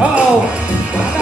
Uh-oh.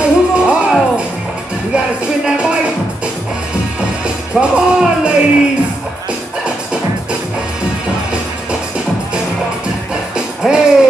Uh-oh. You gotta spin that mic. Come on, ladies. Hey.